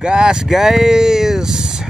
Gas guys.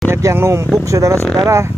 Banyak yang numpuk saudara-saudara.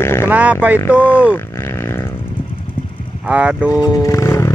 Itu kenapa itu? Aduh.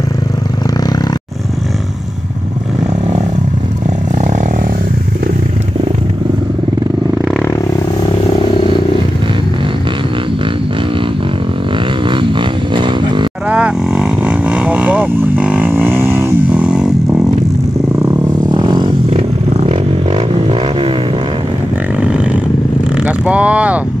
bola.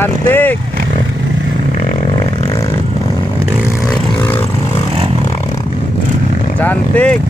Cantik. Cantik.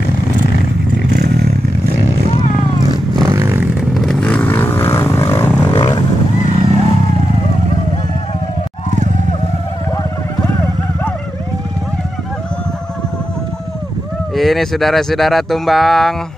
Ini saudara-saudara tumbang.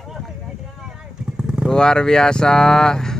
Luar biasa.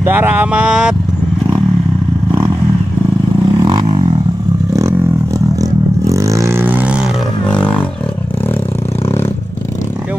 Saudara amat. Ke.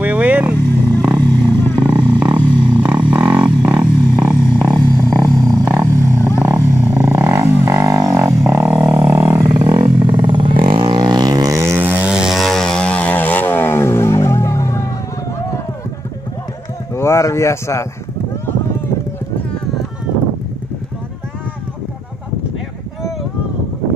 Luar biasa.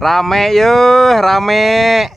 Rame yuk, rame.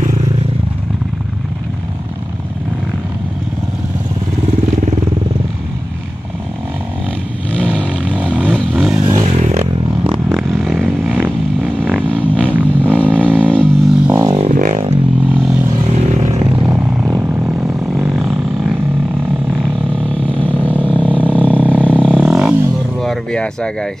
Biasa guys.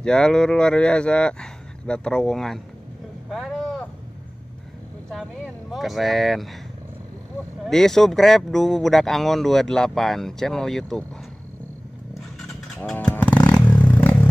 Jalur luar biasa. Ada terowongan. Keren. Di subscribe dulu budak angon 28 channel YouTube. Ah,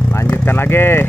lanjutkan lagi.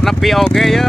Nepi oge ya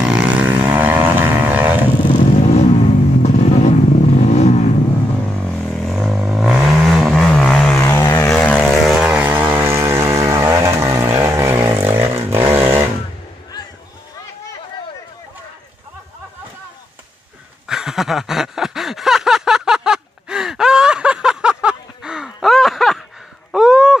uh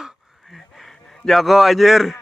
jago anjir